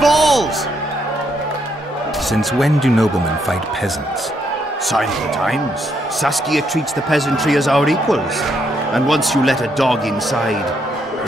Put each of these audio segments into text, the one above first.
balls! Since when do noblemen fight peasants? Sign of the times. Saskia treats the peasantry as our equals. And once you let a dog inside,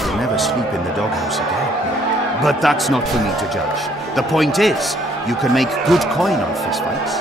he'll never sleep in the doghouse again. But that's not for me to judge. The point is, you can make good coin on fistfights.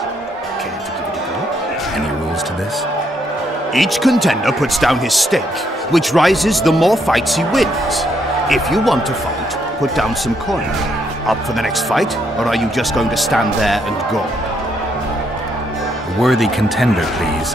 Care to give it a go? Any rules to this? Each contender puts down his stake, which rises the more fights he wins. If you want to fight, put down some coin. Up for the next fight, or are you just going to stand there and go? A worthy contender, please.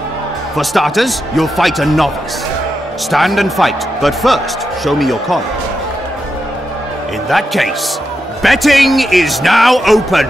For starters, you'll fight a novice. Stand and fight, but first, show me your coin. In that case, betting is now open.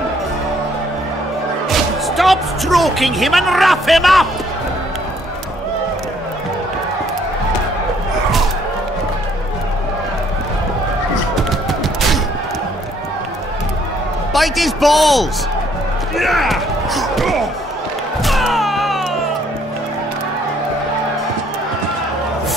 Stop stroking him and rough him up! Bite his balls!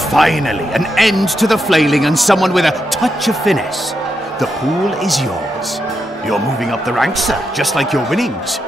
Finally, an end to the flailing and someone with a touch of finesse. The pool is yours. You're moving up the ranks, sir, just like your winnings.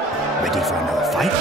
Ready for another fight?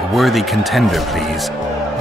A worthy contender, please.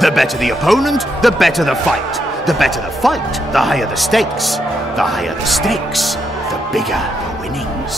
The better the opponent, the better the fight. The better the fight, the higher the stakes. The higher the stakes, the bigger In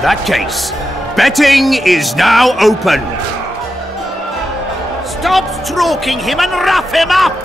that case, betting is now open. Stop stroking him and rough him up!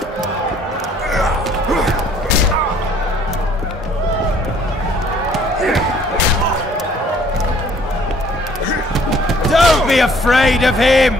Don't be afraid of him!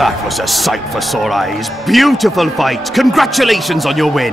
That was a sight for sore eyes. Beautiful fight. Congratulations on your win.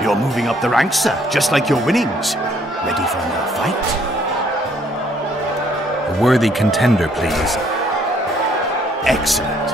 You're moving up the ranks, sir, just like your winnings. Ready for another fight? A worthy contender, please. Excellent.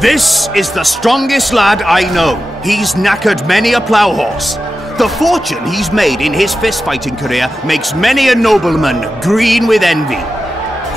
This is the strongest lad I know. He's knackered many a plough horse. The fortune he's made in his fist-fighting career makes many a nobleman green with envy.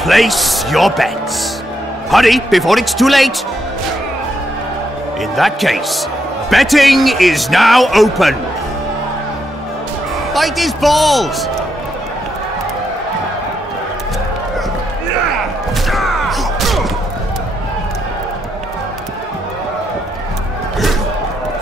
Place your bets. Hurry, before it's too late. In that case, betting is now open. Bite his balls!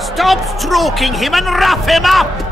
Stop stroking him and rough him up!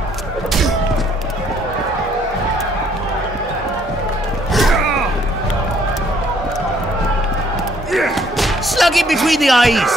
Between the eyes!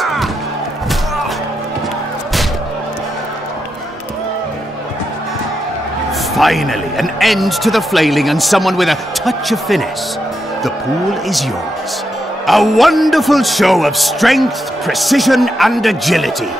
Finally, an end to the flailing and someone with a touch of finesse. The pool is yours. A wonderful show of strength, precision, and agility.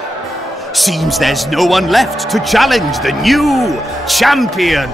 Seems there's no one left to challenge the new champion.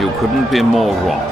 You couldn't be more wrong.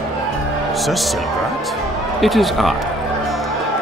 Sir Silgrat? It is I.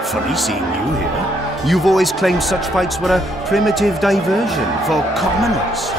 Funny seeing you here. You've always claimed such fights were a primitive diversion for commoners.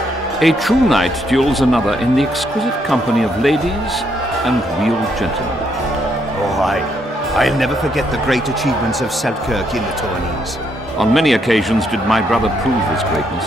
A true knight duels another in the exquisite company of ladies and real gentlemen. Oh, I, I'll never forget the great achievements of Seltkirk in the tourneys. On many occasions did my brother prove his greatness.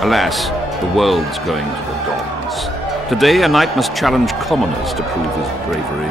Alas, the world's going to the dogs. Today a knight must challenge commoners to prove his bravery.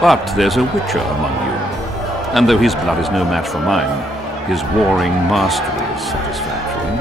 But there's a witcher among you. And though his blood is no match for mine, his warring mastery is satisfactory.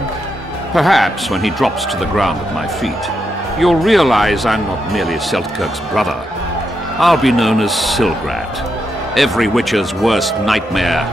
Perhaps when he drops to the ground at my feet, you'll realize I'm not merely Seltkirk's brother. I'll be known as Silgrat, every witcher's worst nightmare.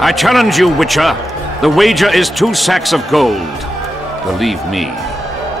I challenge you, witcher! The wager is two sacks of gold. Believe me,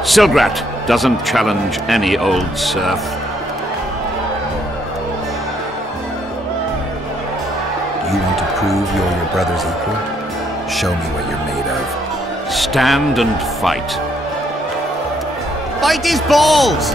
Silgrat doesn't challenge any old serf. You want to prove you're your brother's equal? Show me what you're made of. Stand and fight. Fight these balls!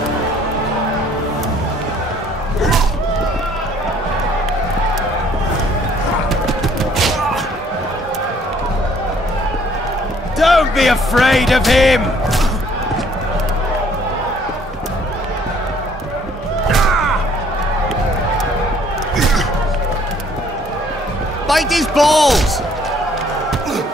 Don't be afraid of him!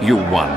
You won.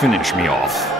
Finish me off.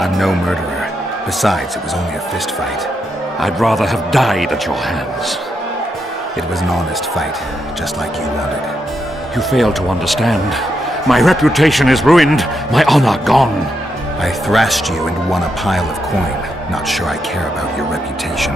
I'm no murderer. Besides, it was only a fist fight. I'd rather have died at your hands. It was an honest fight, just like you wanted. You fail to understand. My reputation is ruined, my honor gone. I thrashed you and won a pile of coin. Not sure I care about your reputation.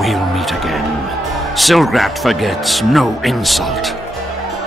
We'll meet again. Silgrat forgets no insult.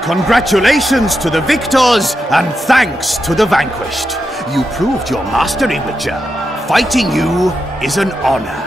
Congratulations to the victors, and thanks to the vanquished. You proved your mastery, Witcher. Fighting you is an honor.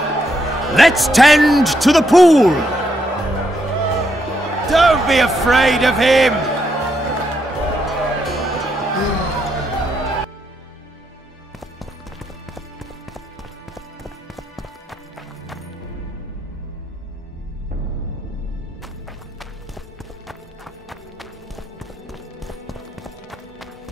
Let's tend to the pool! Don't be afraid of him!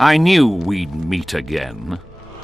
I knew we'd meet again.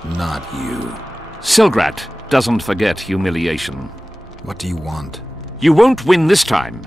Not you. Silgrat doesn't forget humiliation. What do you want? You won't win this time.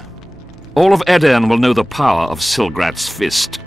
All of Aedirn will know the power of Silgrat's fist.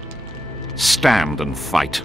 Stand and fight.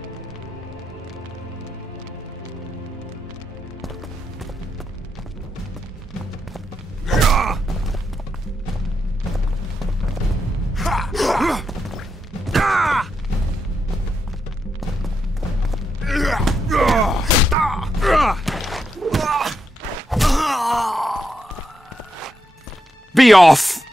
Be off!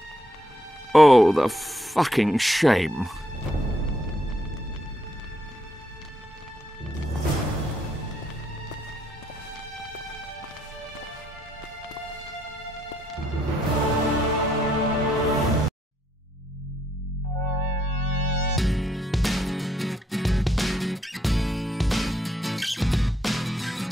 Oh, the fucking shame.